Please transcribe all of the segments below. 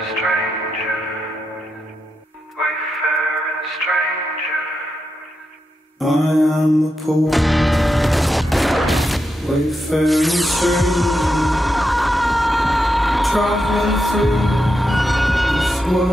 I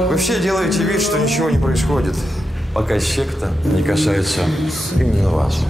Вы все делаете вид, что ничего не происходит, пока секта не касается именно вас.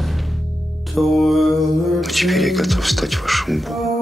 Но теперь я готов стать вашим богом.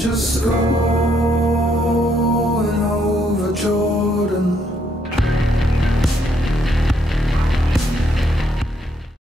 just go.